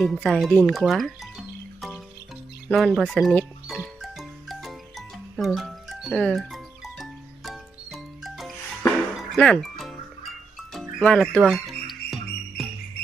ดินใจดินกว่านอนบสนิทเออ เออ นั่น ว่าละตัว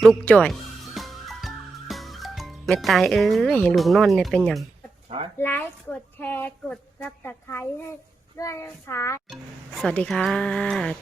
ลูกจ่อยไม่ตายเอ้ยให้ลูกนอนเนี่ยเป็นอย่างไลค์กดแชร์กดซับสไครต์ให้ด้วยนะคะ สวัสดีค่ะ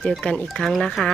เจอกันอีกครั้งนะคะ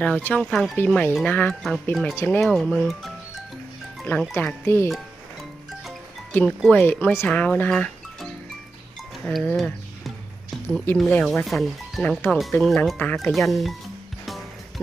เราช่องฟังปีใหม่นะคะ ฟังปีใหม่ชาแนลมึง หลังจากที่กินกล้วยเมื่อเช้านะคะ เออ กินอิ่มแล้วว่าสันหนังท้องตึงหนังตากระยอน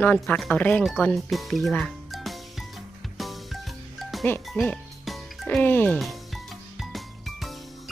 นอนพักเอาแรงก่อนปีปีๆว่าเน่เน่เอ้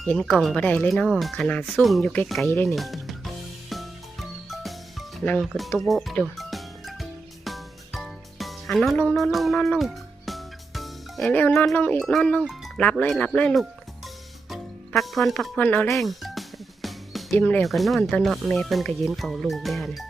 เห็นกล่องบ่ได้เลยเนาะขนาดซุ่มอยู่ไกลๆได้เนี่ยนั่งกุตุโบะอยู่อะนอนลงนอนลงนอนลง เอ้เร็วนอนลงอีกนอนลงหลับเลยหลับเลยลูกพักผ่อนพักผ่อนเอาแรงอิ่มแล้วก็นอนตอนเนาะแม่เพิ่นก็ยืนเฝ้าลูกเลยค่ะนะ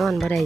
นอนบ่ได้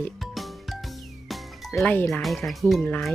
ไล่หลายค่ะหินหลาย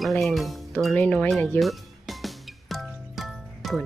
แมลงตัวน้อยๆน่ะเยอะปุ่น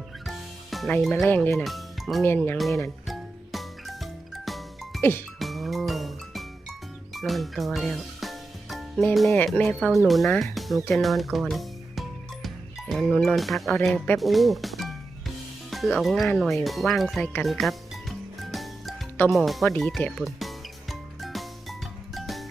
ไล่แมลงเลยน่ะมะเมียนยังเลยนั่นอิโอ้ นอนต่อแล้ว แม่แม่แม่เฝ้าหนูนะ หนูจะนอนก่อนเดี๋ยวหนูนอนพักเอาแรงแป๊บอู้คือเอาง่าหน่อยว่างใส่กันกับตอหมอก็ดีแถะปุ่น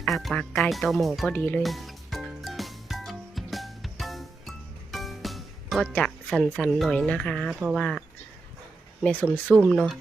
อาปากกายตอหมอก็ดีเลย ก็จะสั่นๆหน่อยนะคะ เพราะว่าแม่สมซุ่มเนาะ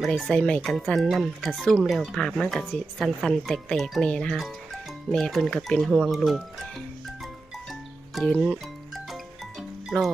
บริใส่ใหม่กันสันน้ำถ้าซุ่มแล้วภาพมันก็สิสันๆ แตกๆแน่นะคะ แม่เพิ่นก็เป็นห่วงลูก ยืนล่อ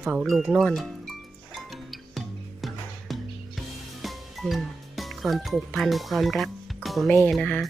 เฝ้าลูกนอนอความผูกพันความรักของแม่นะคะ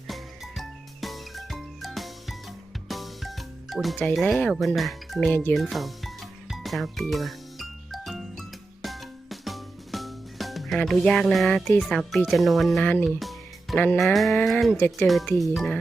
อุ่นใจแล้วเพิ่นว่าแม่ยืนเฝ้าเก้าปีว่ะ หาดูยากนะที่สาวปีจะนอนนานนี่นานๆจะเจอทีนะ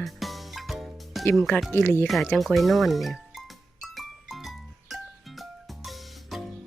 อิ่มคักอีหลีค่ะ จังคอยนอนเนี่ย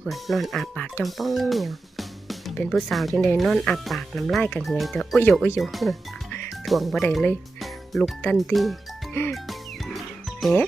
หัวนอนอาปากจังป้องเนี่ยเป็นผู้สาวจังใดนอนอาปากน้ำลายกันเหงแต่อุ้ยโยอุ้ยโยถ่วงบ่ได้เลย ลุกตันที่เฮ้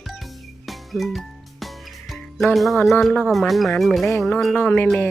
นอนล่อนอนล่อมันหมันมือแรงนอนล่อแม่แม่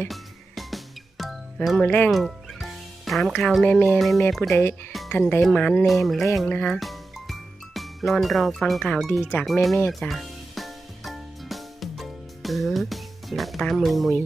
แล้วมือแรงถามข่าวแม่แม่แม่แม่ผู้ใดทันใดมันแน่มือแรงนะคะ นอนรอฟังข่าวดีจากแม่แม่จ้ะอืมรับตามุยมุย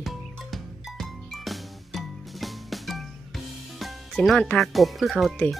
สินอนทากบคือเขาเตะ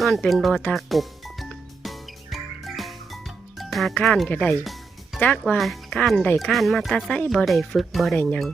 นอนเป็นบอทากบ ทาข้านก็ได้จักว่าข้านได้ข้านมาตาไซบ่ได้ฝึกบ่ได้ยัง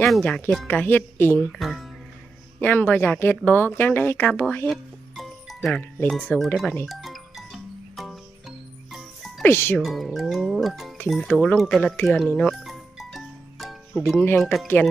ย่ำอยากเฮ็ดก็เฮ็ดเองค่ะย่ำบ่อยากเฮ็ดบอกยังได้ก็บ่เฮ็ดนั่นเล่นโซได้บ่นี่ไปชูถิ่มโตลงแต่ละเทือนี่เนาะดินแห่งตะเกียน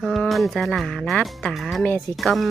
ฮอนสลารับตาแม่สิก้อม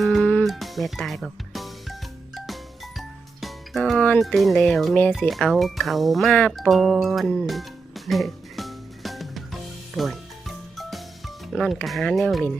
แม่ตายบอก นอนตื่นแล้วแม่สิเอาเขามาปอนปวดนอนกะหาแนวลิน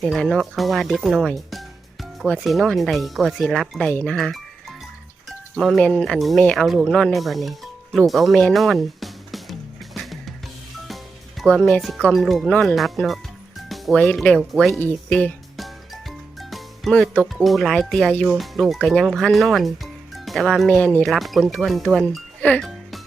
นี่ละเนาะเขาว่าเด็กหน่อยกลัวสินอนใดกลัวสิรับใดนะคะโมเมนอันแม่เอาลูกนอนได้บ่เนี่ยลูกเอาแม่นอนกลัวแม่สิกลอมลูกนอนรับเนาะกล้วยเร็วกล้วยอีกติ มือตกอูหลายเตียอยู่ลูกก็ยังพันนอน แต่ว่าแม่นี่รับคนทวนทวน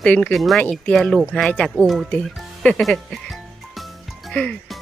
ตื่นขึ้นมาอีกเตียลูกหายจากอูติ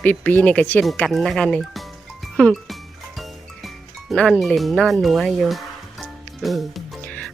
ปีปีนี่ก็เช่นกันนะคะนี่นอนเล่นนอนหัวอยู่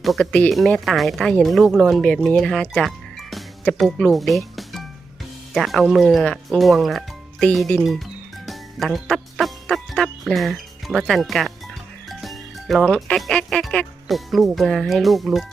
ปกติแม่ตายถ้าเห็นลูกนอนแบบนี้นะคะ จะจะปลุกลูกเด้จะเอามืองวงอะตีดิน ดังตับตับตับตับนะ บ่สันกะร้องแอ๊กแอ๊กแอ๊กแอ๊กปลุกลูกนะให้ลูกลุก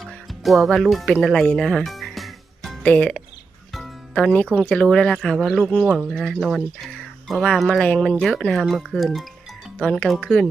กลัวว่าลูกเป็นอะไรนะคะแต่ตอนนี้คงจะรู้แล้วล่ะค่ะว่าลูกง่วงนะนอน เพราะว่าแมลงมันเยอะนะคะเมื่อคืน ตอนกลางคืน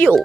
อยู่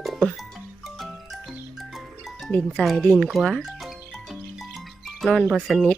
ดินใส่ดินขวานอนบอสนิท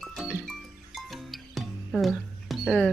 เออ เออ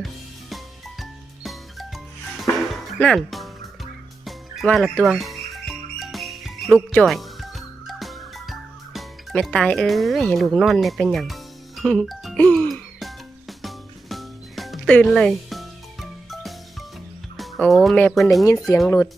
นั่น ว่าละตัว ลูกจ่อยแม่ตายเอ้ยให้ลูกนอนเนี่ยเป็นอย่าง ตื่นเลย โอ้แม่เพิ่นได้ยินเสียงรถ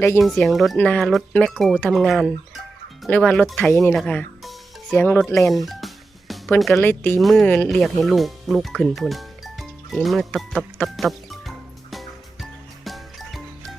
ได้ยินเสียงรถนารถแมคโครทำงาน หรือว่ารถไถนี่แหละค่ะ เสียงรถแลนเพิ่นก็เลยตีมือเรียกให้ลูกลุกขึ้นพุ่นตีมือตบตบตบตบ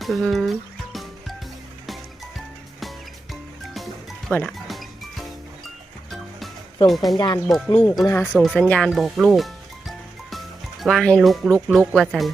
อือหือว่าละส่งสัญญาณบอกลูกนะคะ ส่งสัญญาณบอกลูก ว่าให้ลุกลุกลุกว่าสัน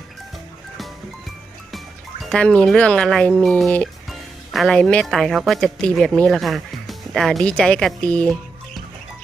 ถ้ามีเรื่องอะไรมีอะไรแม่ตายเขาก็จะตีแบบนี้แหละค่ะดีใจกับตี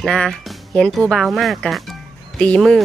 นะเห็นผู้เบามากกะตีมือ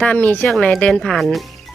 ถ้ามีเชือกไหนเดินผ่าน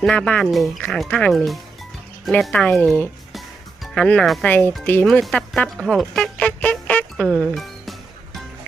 หน้าบ้านนี่ข้างทางนี่ แม่ตายนี่ หันหน้าใส่ตีมือตับตับห้องแอ๊กแอ๊กแอ๊กแอ๊กอืม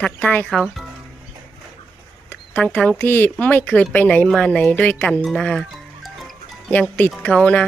ทักทายเขา ทั้งทั้งๆที่ไม่เคยไปไหนมาไหนด้วยกันนะคะยังติดเขานะ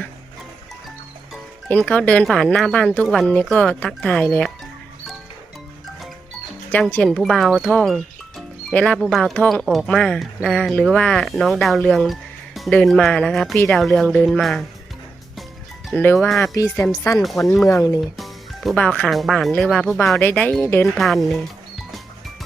เห็นเขาเดินผ่านหน้าบ้านทุกวันนี้ก็ทักทายเลยอะจังเช่นผู้บ่าวท่อง เวลาผู้บ่าวท่องออกมานะหรือว่าน้องดาวเรือง เดินมานะคะ พี่ดาวเรืองเดินมา หรือว่าพี่แซมสันขวัญเมืองนี่ ผู้บ่าวขางบ้านหรือว่าผู้บ่าวได้ได้เดินผ่านนี่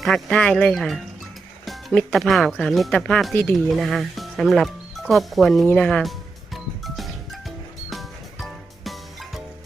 ทักทายเลยค่ะ มิตรภาพค่ะ มิตรภาพที่ดีนะคะสำหรับครอบครัวนี้นะคะ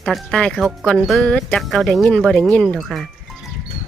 ทักทายเขาก่อนเบิดจักเขาได้ยินบ่ได้ยินดอกค่ะ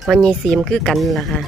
พอยีสีมคือกันล่ะค่ะ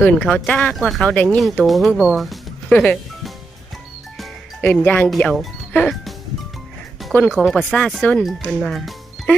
อื่นเขาจ้ากว่าเขาได้ยินตัวหรือบอ นอย่างเดียวคนของประสาทส้นเป็นว่าเ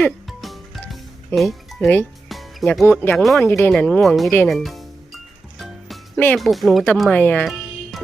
ฮ้ยเฮ้ยอยากงูอยากนอนอยู่เดนั่นง่วงอยู่เดนั่นแม่ปลุกหนูทำไมอะ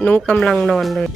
หนูกำลังนอนเลย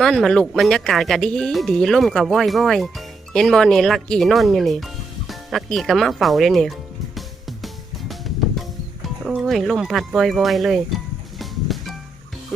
นอนมาลุกบรรยากาศก็ดีดีล่มกับว้อยว้อยเห็นบอลนี่ลักกี้นอนอยู่นี่ลักกี้ก็มาเฝ้าเลยเนี่ยโอ้ยลมพัดบ่อยๆเลย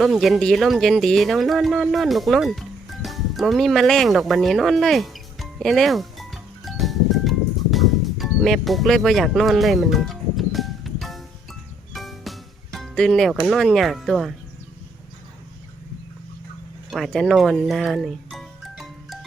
ลมเย็นดีลมเย็นดีแล้วนอนนอนนอนลุกนอนบ่มีมาแรงดอกบันนี้นอนเลยเร็วเร็วแม่ปลุกเลยบ่อยากนอนเลยมันนี่ตื่นแล้วก็นอนยากตัว กว่าจะนอนนานนี่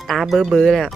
ตาเบอเบอแล้ว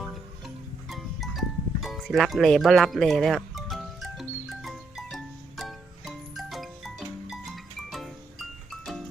สิรับแหล่บ่รับแหล่แล้ว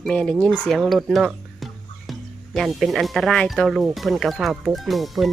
แม่ได้ยินเสียงรถเนาะยันเป็นอันตรายต่อลูกเพิ่นกับฝ่าปลุกลูกเพิ่น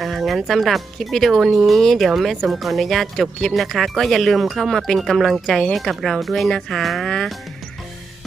อ่างั้นสำหรับคลิปวิดีโอนี้เดี๋ยวแม่สมขออนุญาตจบคลิปนะคะ ก็อย่าลืมเข้ามาเป็นกำลังใจให้กับเราด้วยนะคะ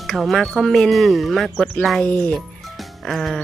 เขามาคอมเมนต์มากดไลค์อ่า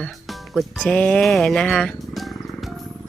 กดแชร์นะคะ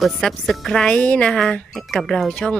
กด Subscribe นะคะ ให้กับเราช่อง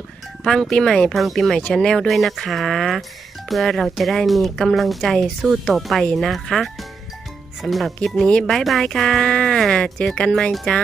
พังปีใหม่พังปีใหม่ชาแนลด้วยนะคะ เพื่อเราจะได้มีกำลังใจสู้ต่อไปนะคะสำหรับคลิปนี้บ๊ายบายค่ะ เจอกันใหม่จ้า